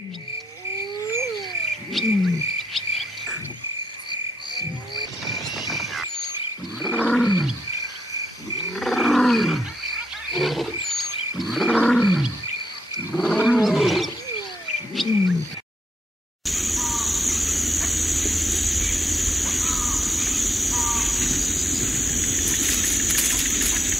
Mm-hmm.